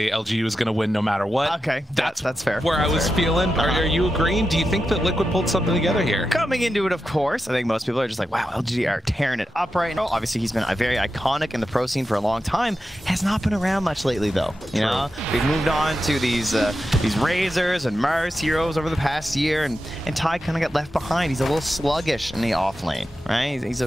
LG was going to win no matter what. Okay, that's that's fair. Where that's I was fair. feeling. Are, are, you agreeing? Do you think that Liquid pulled something together here? Coming into it, of course, I think most people are just like, wow, LGD are tearing it up right now. Obviously, he's been very iconic in the pro scene for a long time. Has not been around much lately, though. You know, we've moved on to these uh, these Razors and Mars heroes over the past year, and and Ty kind of got left behind. He's a little sluggish in the off lane, right? He's, he's a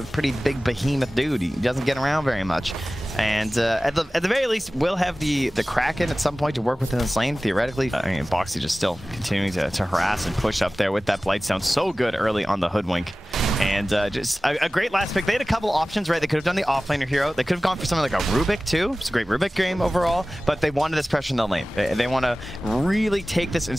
pretty big behemoth dude. He doesn't get around very much. And uh, at, the, at the very least, we'll have the, the Kraken at some point to work within this lane, theoretically. I mean, Boxi just still continuing to, to harass and push up there with that Blightstone. So good early on the Hoodwink. And uh, just a, a, great last pick. They had a couple options, right? They could have done the offlaner hero. They could have gone for something like a Rubik, too. It's a great Rubik game overall. But they wanted this pressure in the lane. They, they want to really take this and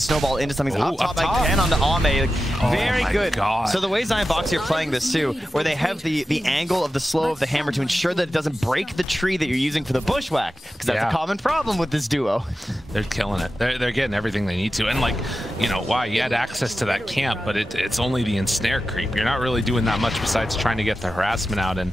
snowball into something Ooh, up top, up top. again on the Ame. Like, Oh very good. God. So the way Zion Boxi are playing this, too, where they have the, the angle of the slow of the hammer to ensure that it doesn't break the tree that you're using for the bushwhack. Because that's Yeah. a common problem with this duo. They're killing it. They're, they're getting everything they need to. And like, you know, why you had access to that camp, but it, it's only the ensnare creep. You're not really doing that much besides trying to get the harassment out. And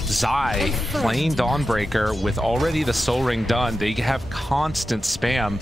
Zai playing Dawnbreaker with already the Soul Ring done. They have constant spam.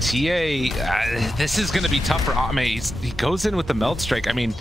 TA, uh, this is going to be tough for Ame. He's, he goes in with the Meld Strike. I mean,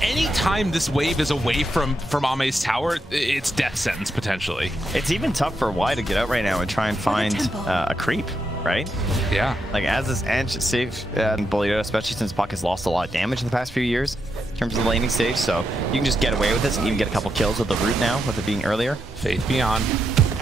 anytime this wave is away from from Ame's tower, it's death sentence potentially. It's even tough for Y to get out right now and try and find uh, a creep, right? Yeah. Like as this edge safe uh, Bolito, especially since Puck has lost a lot of damage in the past few years in terms of the laning stage, so you can just get away with this and even get a couple kills with the root now, with it being earlier. Faith_bian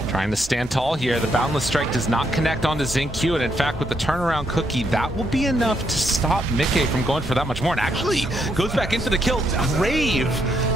trying to stand tall here. The Boundless Strike does not connect onto XinQ, and in fact, with the turnaround cookie, that will be enough to stop miCKe from going for that much more. And actually goes back into the kill. Grave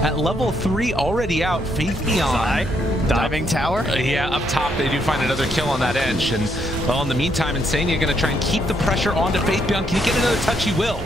at level three already out. Faith_bian. Diving tower. Uh, yeah, up top, they do find another kill on that edge. And, well, in the meantime, Insania going to try and keep the pressure onto Faith_bian. Can he get another touch? He will.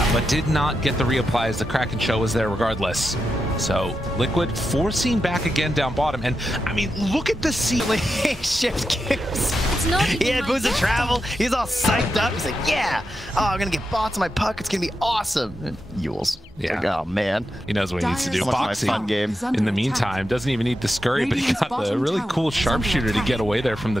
But did not get the reapply as the Kraken show was there regardless. So, Liquid forcing back again down bottom. And, I mean, look at the ceiling. Shift kicks. It's not He had my boots of death travel. He's all psyched up. He's like, yeah. Oh, I'm going to get bots in my puck. It's going to be awesome. And Yules. Yeah. Like, oh, man. He knows what he needs to do. So much my Boxing. fun game. in the meantime, doesn't even need the scurry, but he got the really cool sharpshooter to get away there from the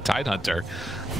Tidehunter.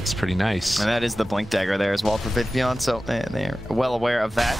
It's pretty nice. And that is the Blink Dagger there as well for Faith_bian, so eh, they're well aware of that.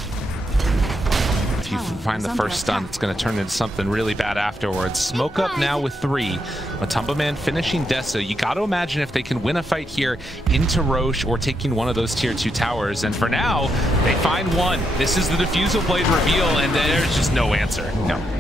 If you find the first stun, it's going to turn into something really bad afterwards. Smoke up now with three. Matumbaman finishing Deso. You got to imagine if they can win a fight here into Roche or taking one of those tier two towers. And for now, they find one. This is the Diffusal Blade reveal, and there's just no answer. No.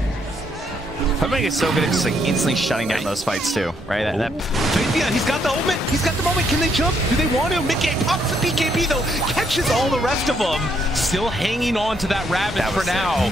Hoodwink is so good at just like instantly shutting down those fights too, right? That, that Fabian, he's got the moment. He's got the moment. Can they jump? Do they want to? miCKe pops the BKB though, catches all the rest of them. Still hanging on to that Ravage That for sick. now.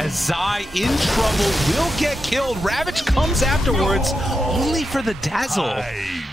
As Zai in trouble will get killed. Ravage comes afterwards, only for the dazzle.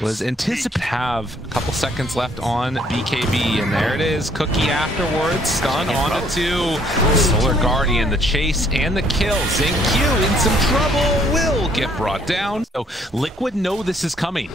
Was anticipate have a couple seconds left on BKB, and there it is. Cookie afterwards, stun onto two. Solar Guardian, the chase and the kill. XinQ in some trouble will get brought down. So Liquid know this is coming.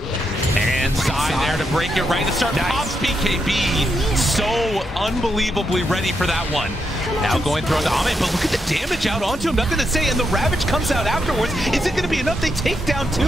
And Zai there to break it right to the start. Pops BKB. So unbelievably ready for that one. Now going through the Ame, but look at the damage out onto him. Nothing to say. And the Ravage comes out afterwards. Is it going to be enough? They take down two.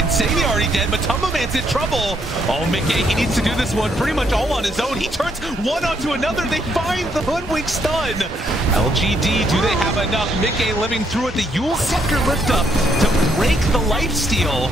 Insania already dead. Matumbaman's in trouble. Oh, miCKe, he needs to do this one pretty much all on his own. He turns one onto another. They find the Hoodwink stun. LGD, do they have enough? miCKe living through it. The Yule Scepter lift up to break the lifesteal.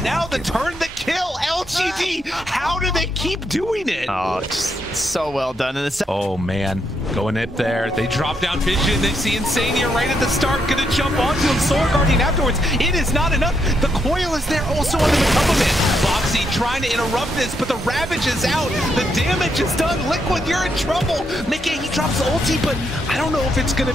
And now the turn, the kill. LGD, how do they keep doing it? oh, just so well done in the Oh man, going it there. They drop down vision. They see Insania right at the start. Gonna jump onto him. Soul Guardian afterwards. It is not enough. The coil is there also under the Matumbaman. Boxy trying to interrupt this, but the Ravage is out. The damage is done. Liquid, you're in trouble. miCKe, he drops the ulti, but I don't know if it's gonna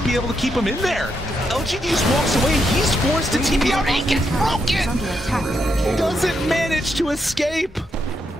be able to keep him in there. LGD just walks away. He's forced to TP out. He gets broken. Under attack. Doesn't manage to escape.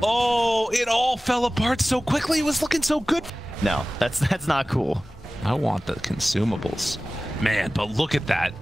Oh, it all fell apart so quickly. It was looking so good. No, that's that's not cool. I want the consumables. Man, but look at that.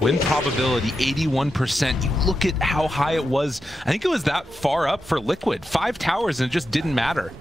Win probability 81%. You look at how high it was. I think it was that far up for Liquid. Five towers and it just didn't matter.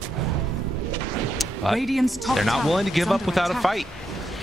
But they're not willing to give up under without a fight.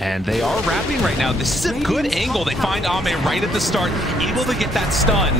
And they are wrapping right now. This is a good angle. They find Ame right at the start, able to get that stun.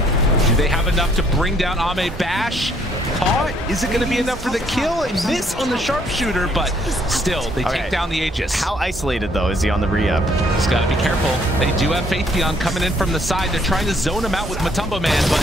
Do they have enough to bring down Ame Bash? Caught. Is it going to be enough for the kill? And miss on the sharpshooter, but still, they take down the Aegis. How isolated, though, is he on the re-up? He's got to be careful. They do have Faith_bian coming in from the side. They're trying to zone him out with Matumbaman, but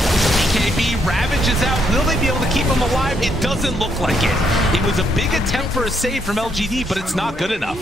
BKB ravages out. Will they be able to keep him alive? It doesn't look like it. It was a big attempt for a save from LGD, but it's not good enough.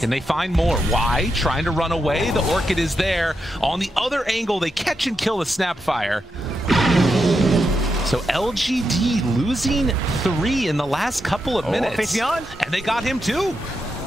Can they find more? Why? Trying to run away. The Orchid is there. On the other angle, they catch and kill the Snapfire. So LGD losing three in the last couple of Oh, minutes. And they got him too.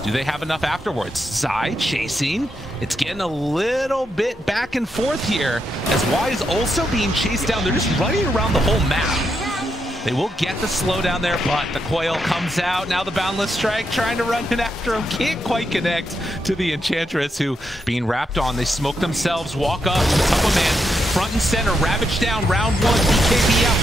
Do they have enough afterwards? Zai chasing. It's getting a little bit back and forth here as Y is also being chased down. They're just running around the whole map. They will get the slowdown there, but the coil comes out. Now the Boundless Strike trying to run in after him. Can't quite connect to the Enchantress who being wrapped on. They smoke themselves, walk up. Matumbaman front and center. Ravage down. Round one. BKB out.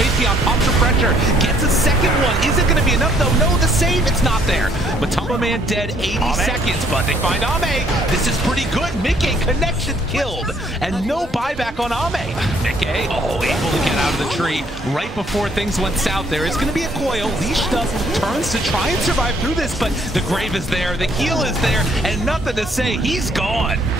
Faith_bian pops for pressure. Gets a second one. Is it going to be enough though? No, the save. It's not there. Matumbaman dead 80 Ame. seconds, but they find Ame. This is pretty good. miCKe connection killed. And no buyback on Ame. miCKe, oh, able to get out of the tree right before things went south. there. It's going to be a coil. Leashed up, turns to try and survive through this, but the grave is there, the heal is there, and nothing to say. He's gone.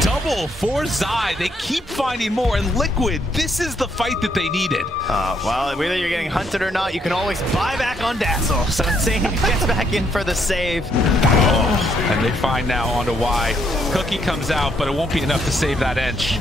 Double for Zai. They keep finding more. And Liquid, this is the fight that they needed. Uh, well, whether you're getting hunted or not, you can always buy back on Dazzle. So Insane gets back in for the save. And they find now onto Y. Cookie comes out, but it won't be enough to save that inch.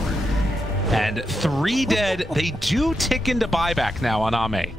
And three dead. They do tick into buyback now on Ame.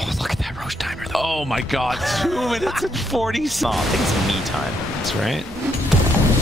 Oh, look at that Roche timer, though. Oh my god, two minutes and 40 Oh, I think it's me time. That's right.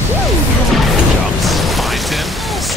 Jumps, finds him,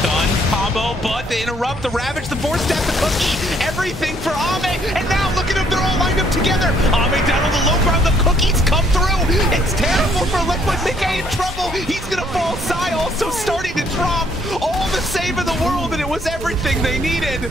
stun, combo, but they interrupt the Ravage, the four step, the cookie, everything for Ame, and now look at them, they're all lined up together. Ame down on the low ground, the cookies come through. It's terrible for Liquid, miCKe in trouble. He's gonna fall. Zai also starting to drop. All the save in the world, and it was everything they needed.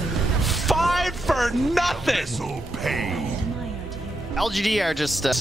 Five for nothing. LGD are just. Uh,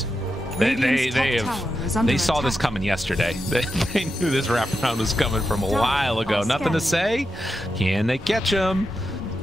They they they have tower is under they saw this coming yesterday. They, they knew this wraparound was coming from a while ago. I'll Nothing to say. Can they catch him?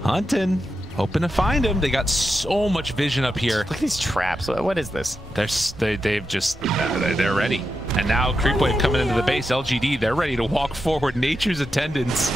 Hunting, hoping to find him. They got so much vision up here. look at these traps. What what is this? They're, they, they've just uh, they- they're ready. And now Creepwave coming into the base. LGD they're ready to walk forward. Nature's Attendants,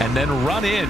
and then run in.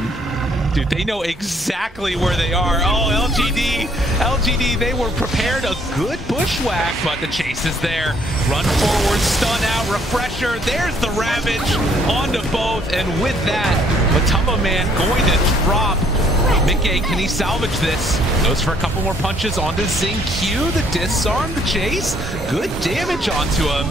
Dude, they know exactly where they are. Oh, LGD, LGD, they were prepared. A good bushwhack, but the chase is there. Run forward, stun out, refresher. There's the Ravage onto both. And with that, Matumbaman going to drop. miCKe, can he salvage this? Goes for a couple more punches onto Zing Q. The disarm, the chase. Good damage onto him.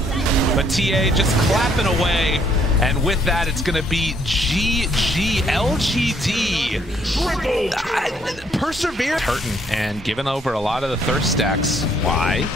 But TA just clapping away. And with that, it's going to be GG LGD. Ah, persevere. Hurting and giving over a lot of the thirst stacks. Why?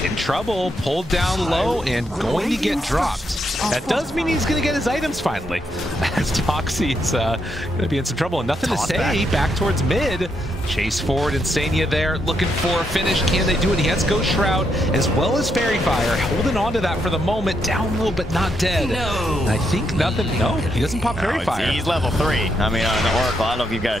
In trouble, pulled down low, and going to get dropped. That does mean he's going to get his items finally. As Toxie's uh, going to be in some trouble. And nothing to say. back. Back towards mid. Chase forward, Insania there, looking for a finish. Can they do it? He has Ghost Shroud as well as Faerie Fire. Holding on to that for the moment. Down low, but not dead. No. I think nothing. No, he doesn't pop Faerie Fire. He's level three. I mean, on the Oracle, I don't know if you've got a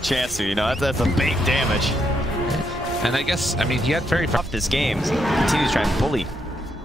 chance to. You know, that's, that's a big damage. And I guess, I mean, he had very Fire. Up this game. He continues to try and bully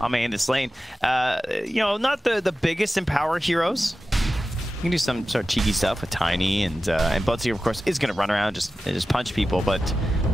Ame in this lane. Uh, you know, not the, the biggest in power heroes. You can do some sort of cheeky stuff with Tiny, and uh, and Budsy, of course, is going to run around just and just punch people, but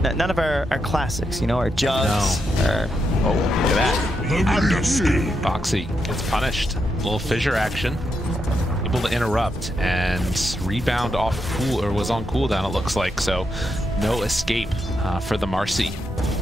n- none of our, our classics, you know, our Jugs, our... Oh, look at that. Foxy gets punished. little fissure action. Able to interrupt and rebound off cool or was on cooldown it looks like so no escape uh, for the Marcy.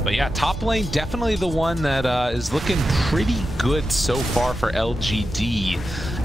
But yeah, top lane definitely the one that uh, is looking pretty good so far for LGD.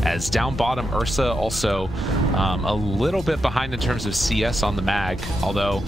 As down bottom, Ursa also um, a little bit behind in terms of CS on the mag. Although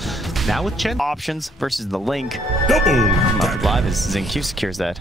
now with Chen Options versus the Link. Up live as XinQ secures that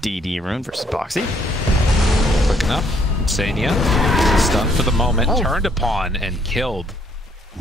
DD rune versus Boxi. quick enough. Insania stunned for the moment, Oh. turned upon and killed.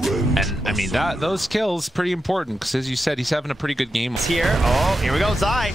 And I mean that those kills pretty important because as you said, he's having a pretty good game. Here. Oh, here we go, Zai.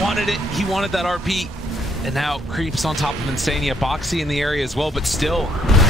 Wanted it. He wanted that RP. And now Creeps on top of Insania. Boxi in the area as well, but still,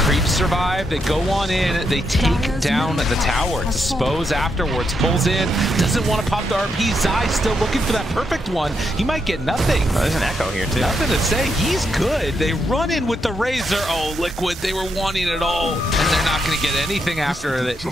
Creeps survive. They go on in. They take down the tower. Dispose afterwards. Pulls in. Doesn't want to pop the RP. Zai still looking for that perfect one. He might get nothing. Oh, there's an echo here, too. Nothing to say. He's good. They run in with the Razor. Oh, Liquid, they were wanting it all. And they're not going to get anything after it.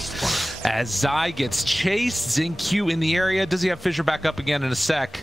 As Zai gets chased. XinQ in the area. Does he have Fissure back up again in a sec?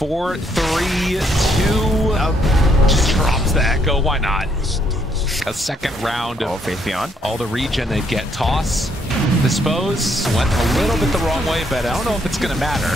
Four, three, two. Oh. Just drops the Echo. Why not? A second round Oh, of Faith_bian. all the region. They get toss. Dispose went a little bit the wrong way, but I don't know if it's going to matter.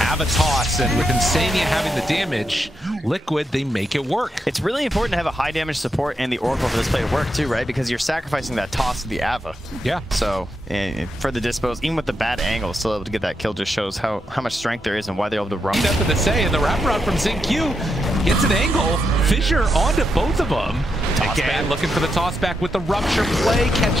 Have a toss, and with Insania having the damage, Liquid, they make it work. It's really important to have a high damage support and the Oracle for this play to work too, right? Because you're sacrificing that toss to the Ava. Yeah. So and for the dispose, even with the bad angle, still able to get that kill just shows how, how much strength there is and why they're able to run. Nothing to say, and the wraparound from XinQ gets an angle. Fissure onto both of them. Toss Again, back. looking for the toss back with the rupture play. Catches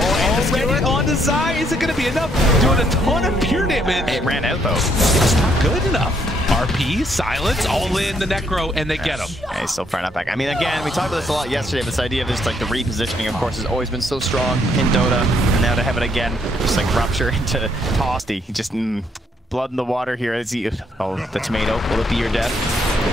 Oh, the already on to Zai. Is it going to be enough? Doing a ton of pure damage. It ran out though. It's not good enough. RP, silence, all in the Necro, and they get him. Yeah, he's still firing up back. I mean, again, we talked about this a lot yesterday. This idea of just like the repositioning, of course, has always been so strong in Dota, and now to have it again, just like rupture into Toasty. He just mm, blood in the water here. Is he? Oh, the tomato. Will it be your death?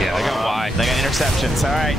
Yeah, they got Um, Y. They got interceptions. All right.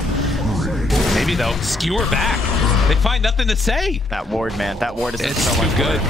Maybe though, skewer back. They find nothing to say. That ward, man. That ward is It's so too much good.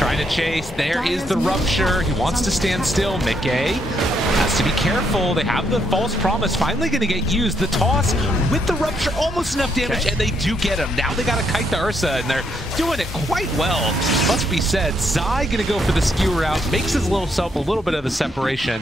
Trying to chase. There is the rupture. He wants to stand still. miCKe has to be careful. They have the false promise finally going to get used. The toss with the rupture, almost enough damage, Okay. and they do get him. Now they got to kite the Ursa, and they're doing it quite well. Must be said. Zai going to go for the skewer out, makes his little self a little bit of a separation,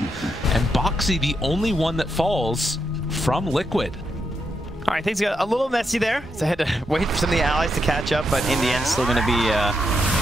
and Boxi the only one that falls from Liquid. All right, things got a little messy there. So I had to wait for some of the allies to catch up, but in the end, still going to be. Uh,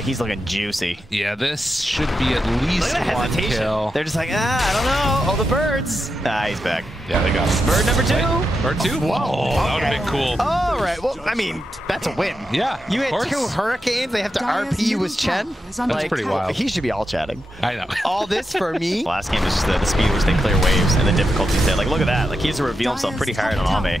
he's looking juicy. Yeah, this should be at Look least at that one hesitation. kill. They're just like, ah, I don't know. Oh, the birds. Ah, he's back. Yeah, they got him. Bird number two. Wait, bird two? Whoa, Oh, that would have been cool. All right. Well, I mean, that's a win. Yeah, You of had course. two hurricanes. They have to Dyer's RP you with Chen. tower is under That's pretty wild. He should be all chatting. I know. All this for me. Last game was just the, the speed at which they clear waves and the difficulty there. Like, look at that. Like, he has to reveal himself pretty hard on Ame.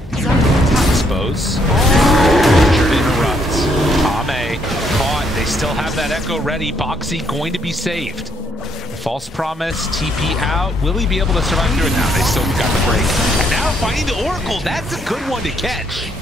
Is under attack. Expose. Richard interrupts. Ame caught. They still have that echo ready. Boxi going to be saved. False promise, TP out. Will he be able to survive through it? Now they still got the break. And now finding the Oracle. That's a good one to catch.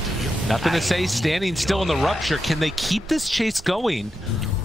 Nothing to say, standing still in the rupture. Can they keep this chase going?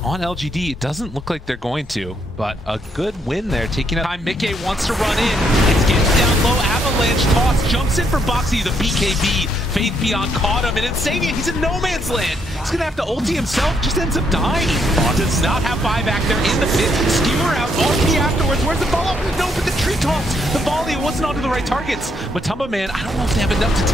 On LGD, it doesn't look like they're going to, but a good win there. Taking up time, miCKe wants to run in. It's getting down low, avalanche toss, jumps in for Boxy, the BKB. Faith_bian caught him, and Insania, he's in no man's land. He's gonna have to ulti himself, just ends up dying. Does not have buyback there in the pit. Skewer out, RP afterwards. Where's the follow-up? No, but the tree toss, the volley, it wasn't onto the right targets. Matumbaman, I don't know if they have enough to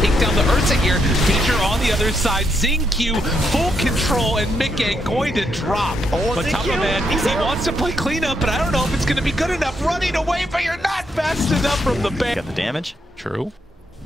take down the Ursa here. Fissure on the other side, XinQ full control, and miCKe going to drop. Oh, Matumba XinQ, Man, he's he out. wants to play cleanup, but I don't know if it's gonna be good enough. Running away, but you're not fast enough from the back. Got the damage. True.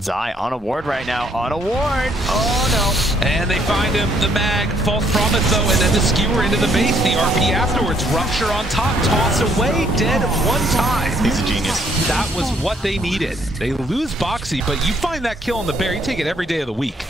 Zai on a ward right now. On a ward. Oh, no. And they find him, the mag, false promise though, and then the skewer into the base, the RP afterwards, rupture on top, toss away, dead one time. He's a genius. That was what they needed. They lose Boxi, but you find that kill on the bear, you take it every day of the week.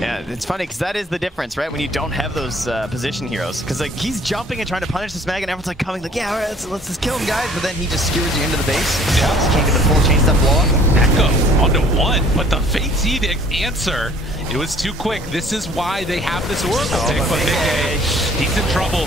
Yeah, it's funny because that is the difference, right? When you don't have those uh, position heroes, because like he's jumping and trying to punish this mag, and everyone's like coming, like, yeah, all right, let's let's just kill him, guys. But then he just skewers you into the base. Yeah. Just can't get the full chain stuff blow up. Echo onto one, but the Fate's Edict answer, it was too quick. This is why they have this Oracle Oh, pick, but Big. A, he's in trouble.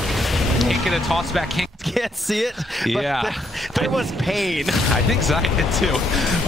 Can't get a toss back, can't Can't see it. Yeah. th- there was pain. I think Zion did too.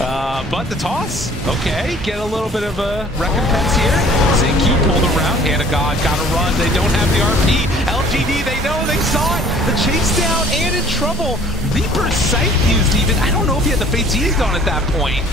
Uh, but the toss, okay, get a little bit of a recompense here. ZQ pulled around, hand of God, gotta run. They don't have the RP. LGD, they know, they saw it. The chase down and in trouble. Reaper's sight used even. I don't know if he had the Fates on at that point.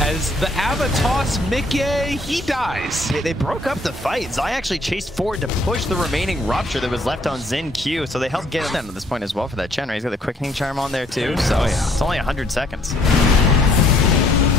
As the Ava toss miCKe, he dies. They, they broke up the fight. Zai actually chased forward to push the remaining rupture that was left on XinQ, so they helped get them at this point as well for that Chen. right? He's got the quickening charm on there too, so Oh, yeah. it's only 100 seconds.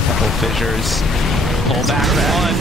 Couple fissures. Pull back one.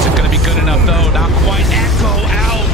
Is it going to be good enough though? Not quite. Echo out.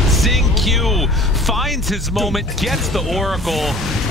XinQ finds his moment, gets the Oracle,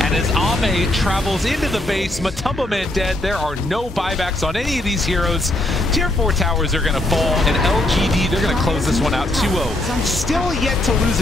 and as Ame travels into the base, Matumbaman dead. There are no buybacks on any of these heroes. Tier 4 towers are going to fall, and LGD, they're going to close this one out 2-0. Still yet to lose